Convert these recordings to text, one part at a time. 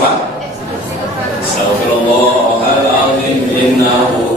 istighfar Astagfirullahaladzim innahu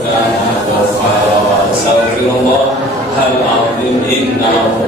innahu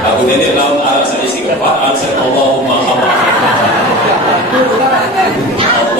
Aku jadi laut arah saya istighfar Allahumma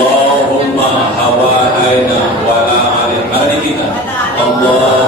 Allahumma hawalaina wala alaina Allahumma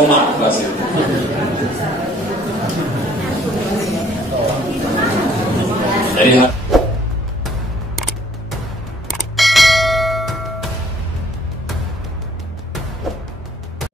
somak pasti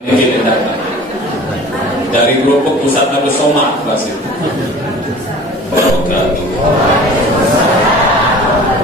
Jadi dari kelompok pusat atau soma pasti.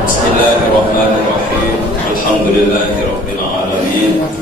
Bismillahirrahmanirrahim. Alhamdulillahirabbil alamin.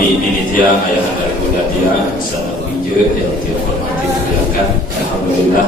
Mami ini dia ayah dari Bunda dia sangat hijau yang dia hormati muliakan Alhamdulillah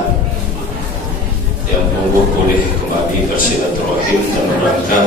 yang tumbuh boleh kembali bersilaturahim dan rangka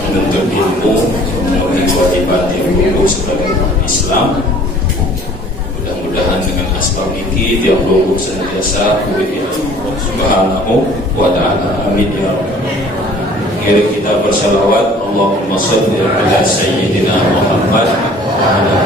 menuntut ilmu memenuhi kewajiban yang tumbuh sebagai Islam. Mudah-mudahan dengan asbab ini tiap tumbuh senantiasa boleh subhanahu wa ta'ala. Amin ya rabbal Mari kita bersalawat Allahumma salli ala sayyidina Muhammad. Wa ala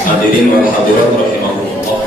Hadirin wal hadirat rahimahullah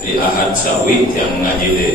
Di Ahad Sawi yang ngaji di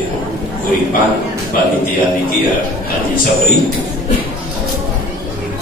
Kuripan Panitia niki ya Haji Sabri.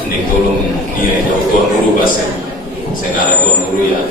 Ini tolong Ini ya Tuan Guru bahasa Saya ngarah Tuan Guru ya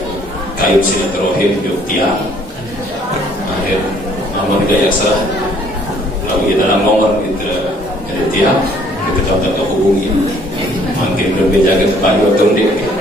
Kayu Akhir Nama tidak ya salah Lalu kita dalam nomor Kita tiap Kita tak hubungi Mungkin lebih jaga Baju atau tidak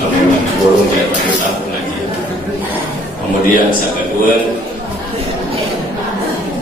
namun burung dia satu pengajian kemudian yang kedua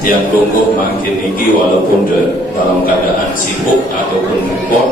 tiang tunggu makin tinggi walaupun de, dalam keadaan sibuk ataupun repot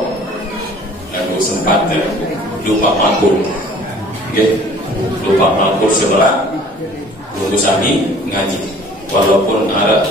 lalu sempat de, lupa makul okay? lupa makul sebelah. Tunggu sami ngaji walaupun ada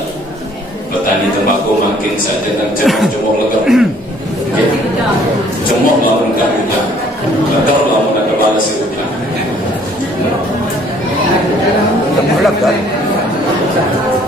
petani tembakau makin saja dan cemong-cemong lega okay? kan hujan Betul lah mau ada balas. Mulak kan?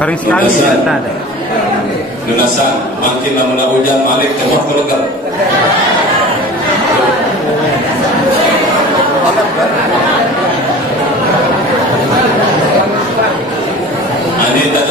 Paling sekali ya. Lunasan, makin lama hujan malik tengok keluar.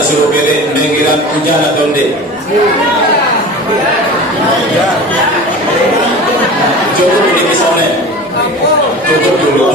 Suruh pilih mengiran atau tidak. Cukup ini misalnya Cukup dulu.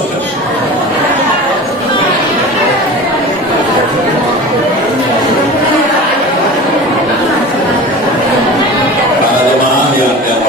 Yang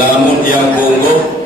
Lamun yang bungkuh Agak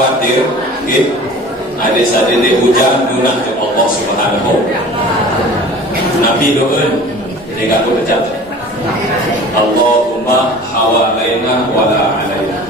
khawatir? Ada saat ini hujan Dunah ke Allah subhanahu Nabi doa Jika aku pecat Allahumma hawalaina wala alaina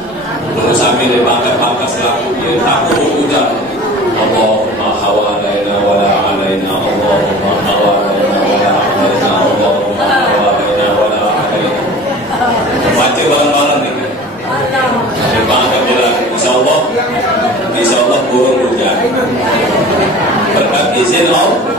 Lalu sambil dibangga-bangga selaku dia takut hujan Allahumma hawalaina wala alaina Allahumma hawalaina wala alaina Allahumma hawalaina wala alaina Baca bareng-bareng ni Dibangga bilang InsyaAllah InsyaAllah burung hujan Berkat izin Allah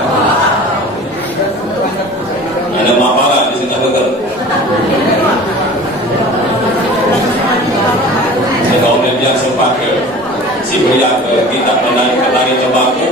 ada mapalah di sini betul. Kalau dia sempat ke si pria ke kita menaik ke tari tebaku,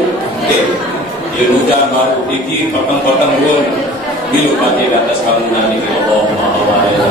Bilu pakai di atas bangunan ini Allahumma awalina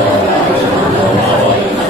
Allahumma awalina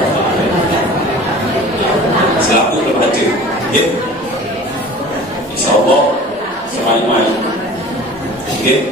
Selaku terbaca Ya Insya Allah Semai-mai Oke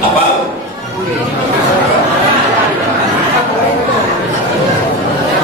Apa?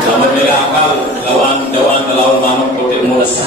Selamat bila akal lawan dawan lawan manuk kotel mulas.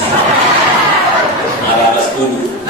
Ada atas kudu.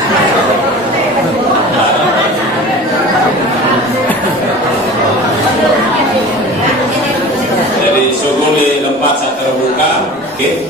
Jadi suguli tempat saya terbuka, oke? Okay?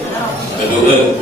Kedua,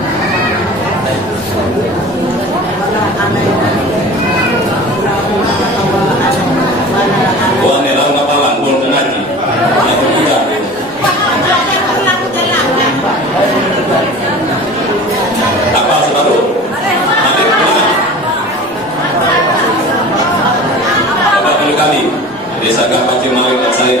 Malik dan saya.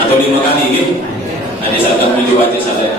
Atau lima kali ini? Ada sagap menuju baca saya.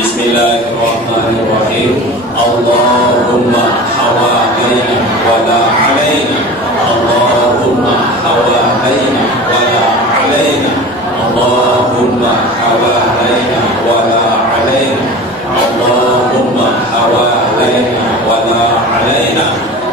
Bismillahirrahmanirrahim. Allahumma hawalaina wa la alaina Allahumma hawalaina wa la alaina Allahumma hawalaina wa la alaina Allahumma hawalaina wa la alaina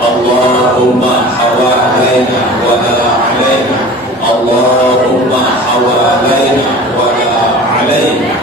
Allahumma hawalaina wa la alaina Allahumma wa la alaina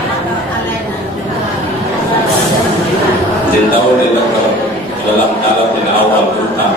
Jentau di dalam dalam awal hutan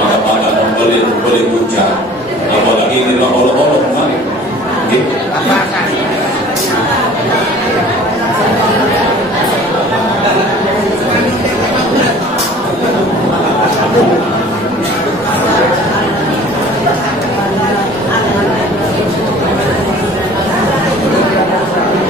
maka pada boleh boleh hujan apalagi ini Allah Allah kemarin gitu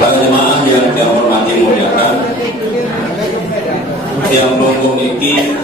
Para jemaah yang dihormati muliakan yang mendukung ini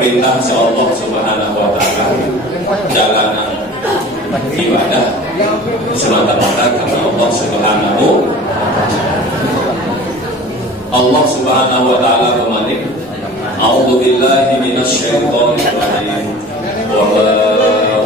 perintah si Allah Subhanahu wa taala jalanan ibadah semata-mata karena Allah Subhanahu Allah Subhanahu wa taala bermalik A'udzu billahi minasyaitonir rajim wa ma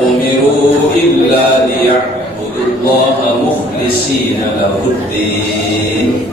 umiru illa liya'budullaha mukhlishina lahuddin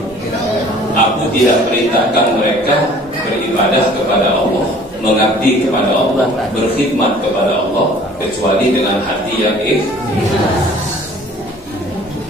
Aku tidak perintahkan mereka beribadah kepada Allah mengabdi kepada Allah berkhidmat kepada Allah kecuali dengan hati yang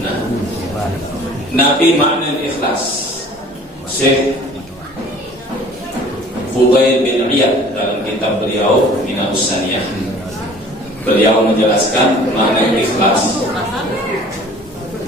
nah. Nabi makna ikhlas. Syekh Fudail bin Iyad dalam kitab beliau Mina Usaniyah. Beliau menjelaskan makna ikhlas.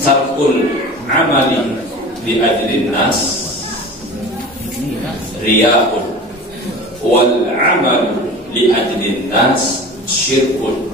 Sarkul amali di ajlin nas. Riya'un wal amal li ajlin nas. Syirkun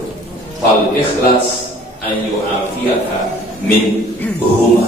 fal ikhlas an yu'afiyaka min huma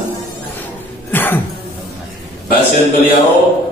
Bahasa beliau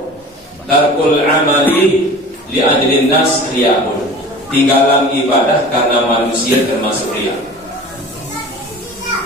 Tarkul amali li ajlin nas riya'un Tinggalan ibadah karena manusia termasuk riya.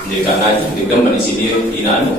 Jika ngaji, jika menisi diri inanu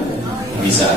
Bisa.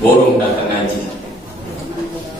Borong datang ngaji.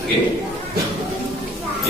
Oke.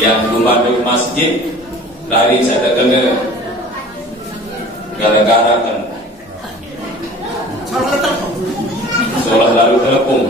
Yang belum ada masjid Lari saya dengar Gara-gara kan Seolah lalu telepon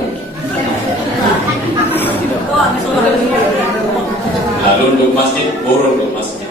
Lalu untuk masjid, burung untuk masjid.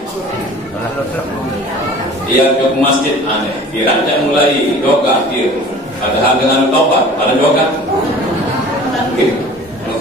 Dia ke masjid aneh. Kira mulai doa dia. Padahal dengan tobat, pada jokan.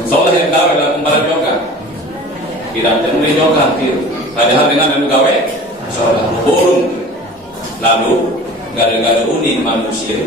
Soalnya yang gawe lakukan pada. Tidak ada mulai jokan. Padahal dengan gawe, soalnya burung. Lalu gara-gara unik manusia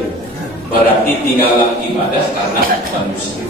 berarti tinggal ibadah karena manusia.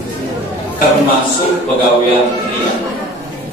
Termasuk pegawai ria.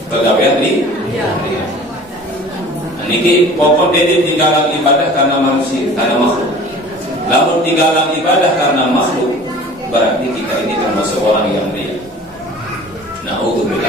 Pegawai ria. Ini pokok jadi tinggalan ibadah karena manusia karena makhluk. Lalu tinggalan ibadah karena makhluk berarti kita ini termasuk orang yang ria. Nah untuk min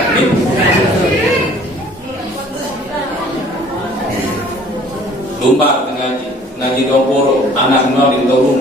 lumba ngaji ngaji dongporo anak nol di turun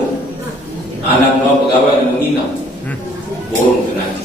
anak nol pegawai yang menginap burung ngaji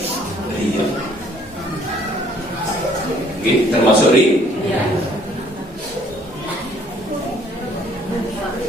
ria Oke, termasuk ri?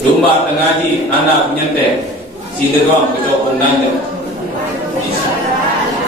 Lumba ngaji, anak nyetek, si doang kecokong nanya. Bisa.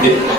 Bisa.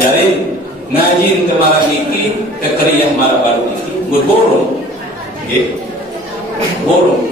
Giring. Jadi ngaji ke marah iki, ke keriyah marah baru iki, berborong. Oke. Borong.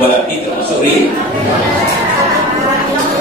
Berarti termasuk ri.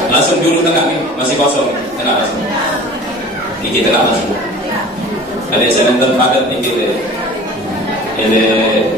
Langsung dulu tengah nih, masih kosong. Tengah langsung. Ini kita langsung. Ada saya nonton padat nih kita. Ini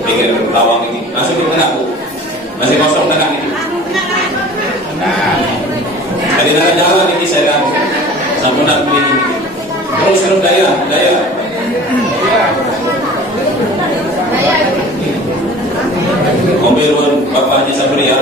pikir lawang ini. Langsung dulu tengah bu. Masih kosong tengah ini. Ada tengah jalan ini saya beli ini. Terus terus daya, daya. Komberuan Bapak Haji Sabri ya.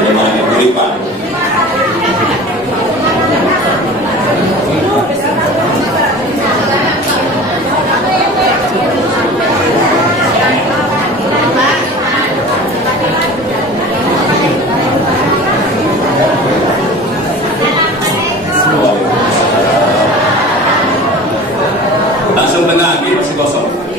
Namanya Buripan.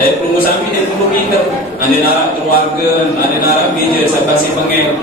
Dari perlu sampai dia perlu pinter ada narak keluarga ada narak bija saya kasih pengel.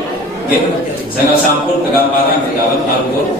Gitu saya nggak sampun kegamparan ke dalam Al-Quran.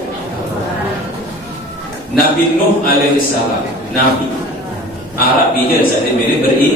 Nabi Nuh alaihissalam. Nabi. Arab bija saya beri beri.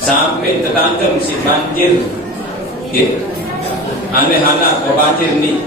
Sampai tertantam si banjir. Gitu aneh anak banjir ni.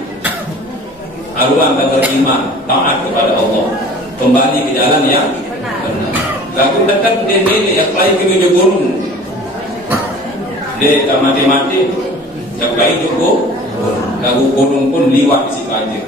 Aruan tak beriman. Taat kepada Allah. Kembali ke jalan yang lalu dekat dia ni yang lain kena je gunung dia tak mati-mati yang lain juga lagu gunung pun liwat si banjir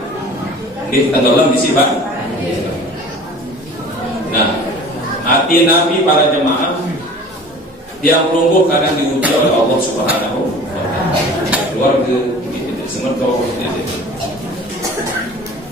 dia tenggelam di si banjir nah hati Nabi para jemaah yang lumpuh kadang diuji oleh Allah Subhanahu wa taala. Keluarga, gitu.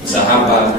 sahabat.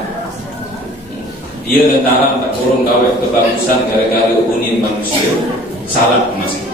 Dia lantaran tak turun gawe kebagusan gara-gara unin manusia salah masih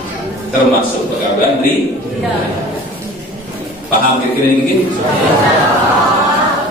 termasuk pegawai ri paham kira-kira ini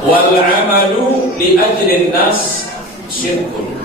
wal amalu li ajlin nas syirkun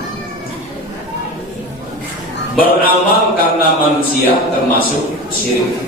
Beramal karena manusia termasuk syirik.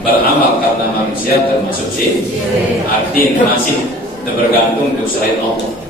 Beramal karena manusia termasuk syirik. Artinya masih bergantung diusahain Allah.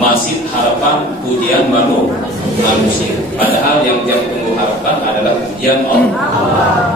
Masih harapan pujian manu manusia. Padahal yang dia tunggu harapan adalah pujian Allah.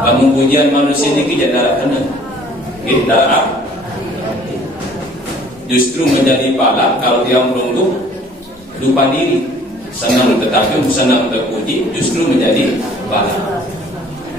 Kamu pujian manusia ini kita kena. Kita Justru menjadi pala kalau dia merunduk lupa diri senang tetapi senang terpuji justru menjadi bala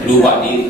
lupa diri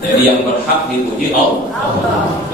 jadi yang berhak dipuji Allah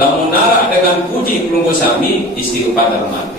lamun nara dengan puji kelunggu sami istighfar mati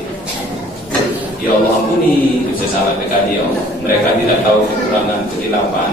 Ya Allah ampuni dosa salah mereka dia. Mereka tidak tahu kekurangan kehilapan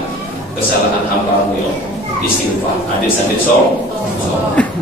kesalahan hambamu ya Allah. Istighfar. Adik-adik so, so.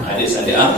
adik-adik ah.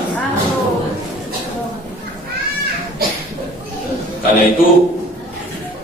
Karena itu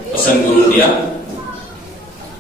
pesan guru dia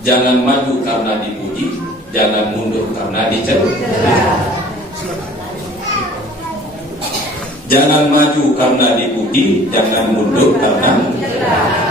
jangan maju karena dipuji, jangan mundur karena dicela. Jangan maju karena dipuji, jangan mundur karena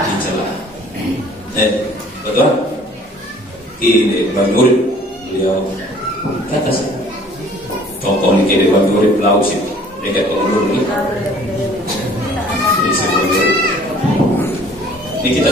dicela. Eh, betul? Ini Bang Nurib, beliau kata saya. Contoh ini kiri Bang Nurib laut sih, dekat pengundur ini. Ini saya Ini kita.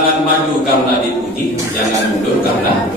Jangan maju karena dipuji, jangan mundur karena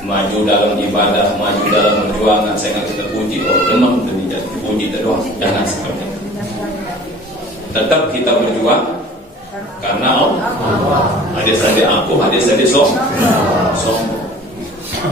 maju dalam ibadah, maju dalam perjuangan saya nggak kita puji, oh demam demi puji terus, jangan seperti itu. Tetap kita berjuang karena Allah. Ada saja aku, ada saja som, som.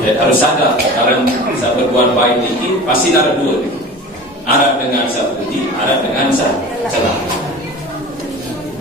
Jadi harus sadar, karena saya berbuat baik ini pasti ada dua. Ada dengan saya puji, ada dengan saya celah.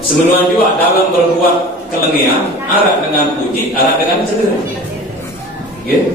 Semenuan juga dalam berbuat kelengian, arah dengan puji, arah dengan cedera. Gitu.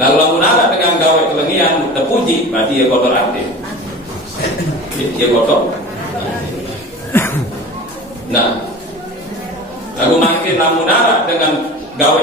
Nah, kalau arah dengan gawe kelengian, terpuji, berarti ya kotor aktif. Ya kotor. Nah, lalu makin namun arah dengan gawe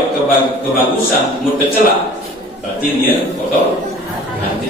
kebagusan, mutecela, berarti dia kotor nanti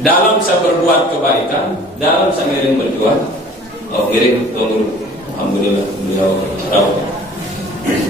dalam saya berbuat kebaikan, dalam saya ngiring berjuang, oh ngiring tunggu Alhamdulillah beliau rawat.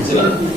Silakan.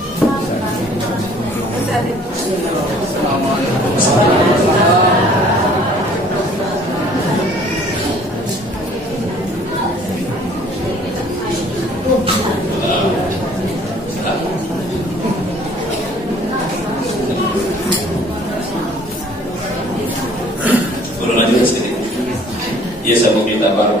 Iya saya mau kita baru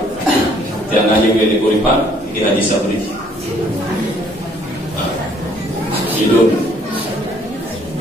Yang ngaji gue di Kuripan Ini Haji Sabri nah, Hidung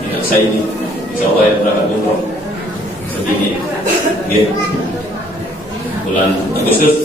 Ya saya ini Insya Allah yang berangkat umroh Begini Gitu Bulan Agustus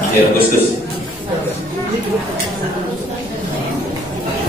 Akhir Agustus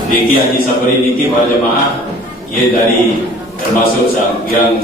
Niki Haji Sabri Niki para jemaah Ya dari termasuk yang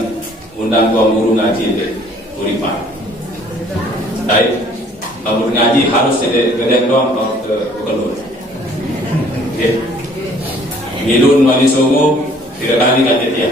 undang gua guru ngaji deh Kuripan Baik, kamu ngaji harus tidak gede doang kalau ke Bukelun. Oke. Milun Wali Songo tiga kali kajet dia.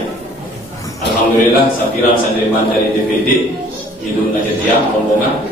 Alhamdulillah Sapira Sanjaiman dari DPD Milun kajet dia rombongan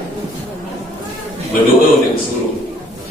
berdoa untuk seluruh.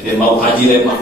Jadi mau haji lemak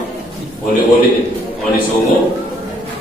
boleh-boleh Wali Songo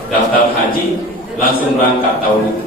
daftar haji langsung berangkat tahun ini.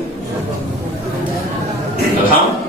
Alhamdulillah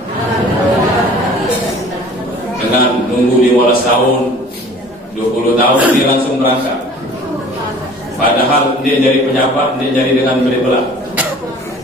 dengan nunggu 15 tahun 20 tahun dia langsung berangkat padahal dia jadi pejabat dia jadi dengan beli belah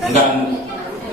enggak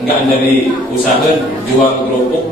enggak dari usaha jual kerupuk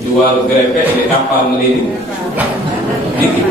jual grepek di kapal ngeliling dikit.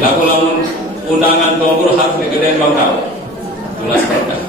Lamun undangan tombol harus digedein bang tahu tulas pernah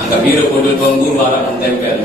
angka biru kode tombol barang tempel.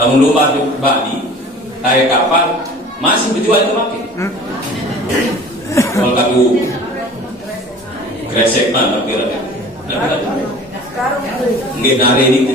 Namun lupa di Bali, kayak kapal masih berjual itu pakai. Kalau kamu kresek mana kira Nggak nari ini.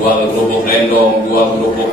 Jual kerupuk rendong, jual kerupuk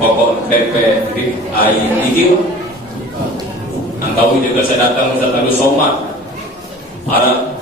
pokok pepe, air, iki Angkau juga saya datang Ustaz Agus Somad. Ada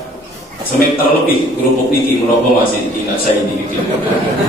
semeter lebih kerupuk niki meroboh masih ina saya ini bikin.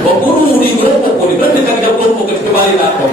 Oh guru di kerupuk, guru berarti kan dia kerupuk ke kembali lapor.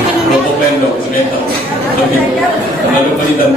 Kerupuk pendok semeter lebih lalu beli dan.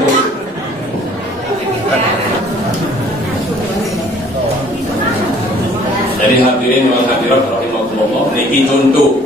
Jadi hadirin wal hadirat rahimahullah niki contoh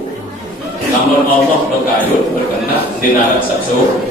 namun Allah berkayut berkenan di narak sakso.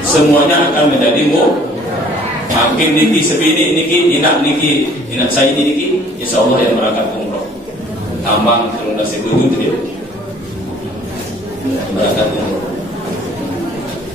Semuanya akan menjadi mu. Makin niki sebini niki inak niki inak saya ini niki insya Allah yang berangkat umroh. Tambang kalau nasi butuh dia berangkat umroh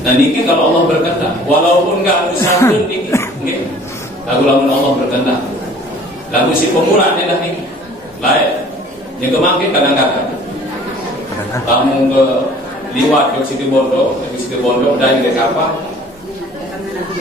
nah niki kalau Allah berkehendak walaupun usah pun niki nggih lagu lamun Allah berkehendak. Lagu si pemula nih dah niki lain yang kemakin kadang-kadang. Kamu ke liwat ke Siti Bondo ke Siti Bondo dari ke kapal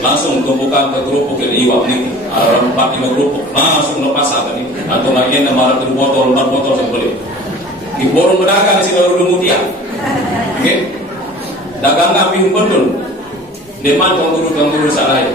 langsung kebuka ke kerupuk ke iwak nih ada empat lima kerupuk. Langsung lepas apa nih atau lagi nama ada botol empat botol yang beli. Di borong pedagang si baru mutia oke dagang kami betul deman kanguru kanguru salah ya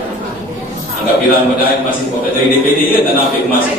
anggap bilang medai masih kok dari DPD ya dan apa masih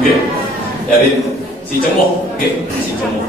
oke. Dari si cemok oke si cemok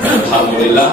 Alhamdulillah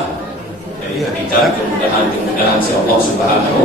dari bicara kemudahan-kemudahan si Allah Subhanahu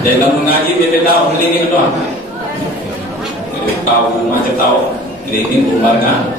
dan kalau mengaji beda tahu ini doang tahu macam tahu. Ini kumbarkan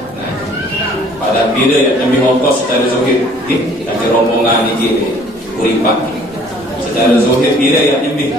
pada ya demi ongkos secara zuhir kita rombongan ini kuripak secara zuhir bila ya demi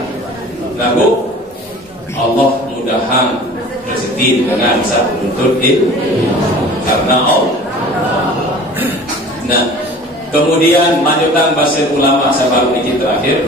lalu Allah mudahan rezeki dengan satu untuk itu karena Allah. Nah kemudian lanjutan bahasa ulama sabar ini terakhir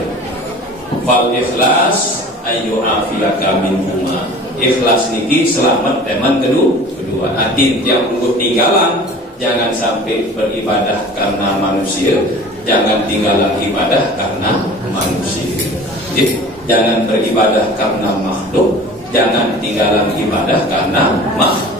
fal ikhlas ayu afiyaka min huma ikhlas niki selamat teman kedua kedua. Adin yang tunggu tinggalan jangan sampai beribadah karena manusia jangan tinggalan ibadah karena manusia. Jadi, jangan beribadah karena makhluk jangan tinggalan ibadah karena makhluk.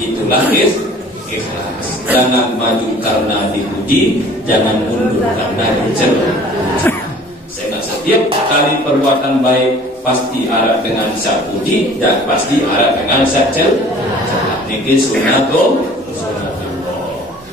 Itulah ikhlas. Jangan maju karena dipuji jangan mundur karena dicela sehingga setiap kali perbuatan baik pasti arah dengan puji dan pasti arah dengan cel ini sunatul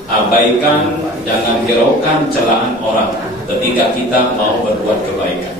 abaikan jangan hiraukan celaan orang ketika kita mau berbuat kebaikan.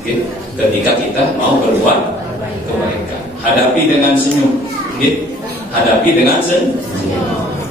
Okay? ketika kita mau berbuat kebaikan. Hadapi dengan senyum. Okay? hadapi dengan senyum.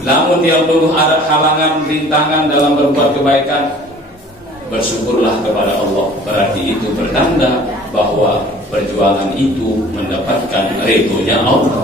Namun yang dulu ada halangan rintangan dalam berbuat kebaikan bersyukurlah kepada Allah. Berarti itu bertanda bahwa perjuangan itu mendapatkan ridhonya Allah.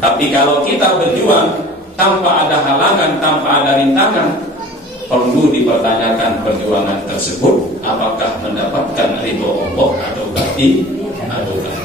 Tapi kalau kita berjuang tanpa ada halangan, tanpa ada rintangan, perlu dipertanyakan perjuangan tersebut apakah mendapatkan ridho Allah atau tidak atau tidak.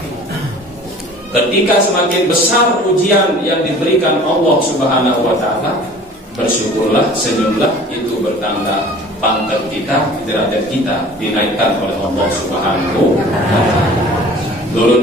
Ketika semakin besar ujian yang diberikan Allah Subhanahu wa taala, bersyukurlah, senyumlah itu bertanda pangkat kita, derajat kita dinaikkan oleh Allah Subhanahu wa taala.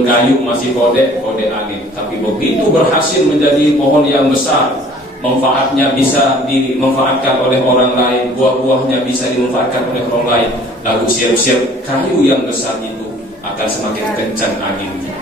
Kayu masih kode, kode angin. Tapi begitu berhasil menjadi pohon yang besar, manfaatnya bisa dimanfaatkan oleh orang lain, buah-buahnya bisa dimanfaatkan oleh orang lain. Lalu siap-siap kayu yang besar itu akan semakin kencang anginnya.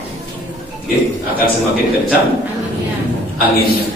Okay? Akan semakin kencang anginnya.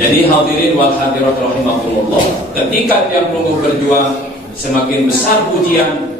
Jadi hadirin wal hadirat rahimahumullah, ketika yang perlu berjuang semakin besar pujian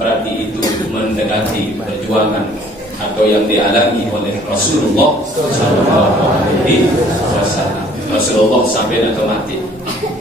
berarti itu mendekati perjuangan atau yang dialami oleh Rasulullah Sallallahu Alaihi Wasallam. Rasulullah sampai nanti mati,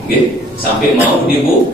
okay? sampai mau dibu,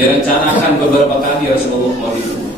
direncanakan beberapa kali Rasulullah mau dibunuh.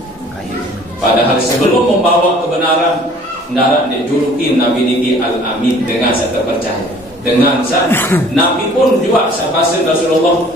Padahal sebelum membawa kebenaran, kendaraan dijuluki Nabi Nabi Al Amin dengan saya terpercaya. Dengan saya, Nabi pun juga sahabat Rasulullah,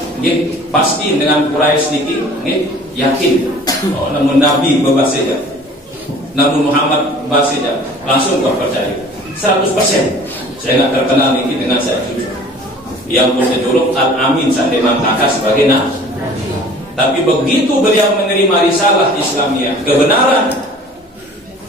pasti dengan Quraisy niki, yakin. Oh, namun Nabi berbahasa namun Muhammad berbahasa langsung percaya 100% saya nggak terkenal ini dengan saya. Yang berjuluk Al-Amin sampai mengangkat sebagai nabi tapi begitu beliau menerima risalah Islamiyah kebenaran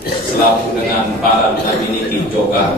selaku dengan para nabi niki juga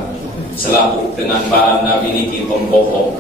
selaku dengan para nabi niki pembohong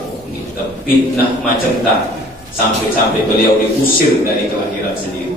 fitnah macam tak sampai-sampai beliau diusir dari kelahiran sendiri.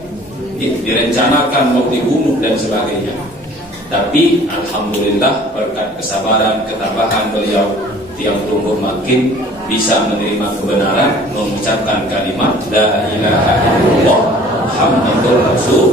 Direncanakan mau dibunuh dan sebagainya tapi Alhamdulillah berkat kesabaran ketabahan beliau yang tumbuh makin bisa menerima kebenaran mengucapkan kalimat la ilaha illallah Muhammadur Rasul.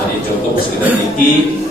Jadi cukup sekitar ini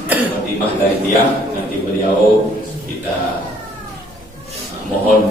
khidmah dari dia nanti beliau kita mohon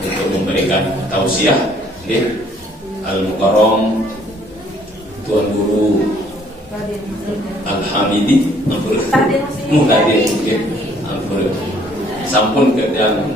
untuk memberikan tausiah Al Mukarram Tuan Guru Alhamidi ampun Muhtadin nggih ampun sampun kerjaan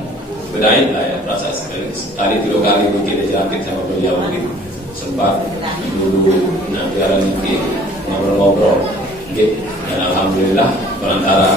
bedain lah ya rasa sekali. Sekali dua kali mungkin dijalankan sama beliau mungkin sempat dulu negara mungkin ngobrol-ngobrol gitu. dan alhamdulillah perantara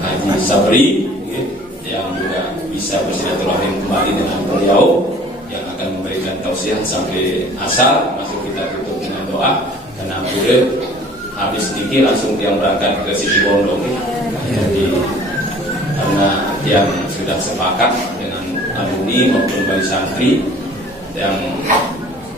Haji Sabri gitu, yang juga bisa bersilaturahim kembali dengan beliau yang akan memberikan tausiah sampai asal masuk kita tutup dengan doa dan akhirnya habis dikit langsung dia berangkat ke Siti Bondo. Jadi karena yang sudah sepakat dengan alumni maupun bagi santri yang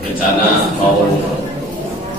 rencana mau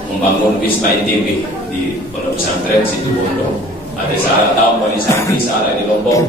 membangun Wisma ITB di Pondok Pesantren Situ Bondo. Ada syarat tahu bagi santri syarat di Lombok.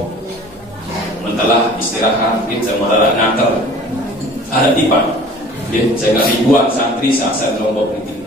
Mentelah istirahat kita merara nganter. Ada ya, saya nggak ribuan santri saat saya Lombok ini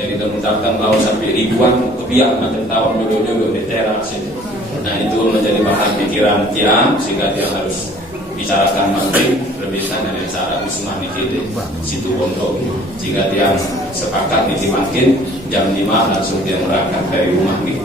jadi teman-teman mau sampai ribuan kebiak macam tahun dulu-dulu di teras itu Nah itu menjadi bahan pikiran tiang sehingga dia harus bicarakan nanti berbeda dari cara wisma di situ Bondo jika dia sepakat niki makin jam 5 langsung dia berangkat dari rumah nih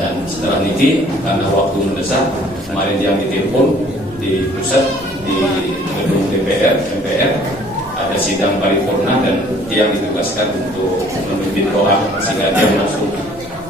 dan setelah niki karena waktu mendesak kemarin dia ditelepon di pusat di gedung DPR MPR sidang paripurna dan dia ditugaskan untuk memimpin doa sehingga dia langsung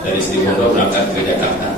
dari Bondo berangkat ke Jakarta.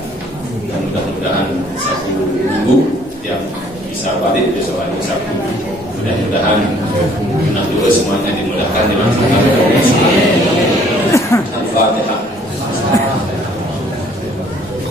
Dan mudah-mudahan satu minggu yang bisa balik besok hari Sabtu. Mudah-mudahan nak dulu semuanya dimudahkan dilangsungkan Al-Fatihah.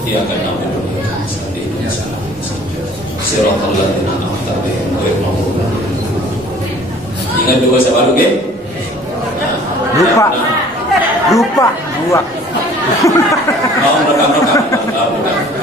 Dia akan nabur Siratul Ingat dua selalu ke? Lupa. Lupa. Dua. Mau rekam-rekam.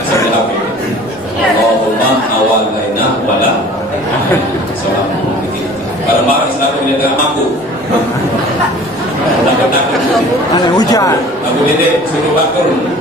Saya HP. Allahumma awal laina wala. Assalamualaikum. Barang-barang selalu dia tengah mampu. Takut-takut. Hujan. Aku dedek suruh.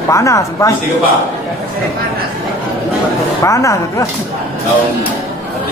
Panas, pas. Istighfar. Panas itu. Tahun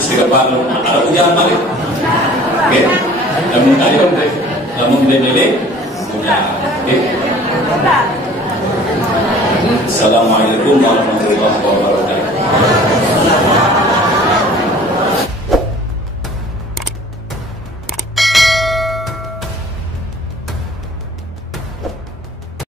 istighfar. Ada hujan balik. Oke. Namun kali kan namun dedek punya. Oke. Assalamualaikum warahmatullahi wabarakatuh.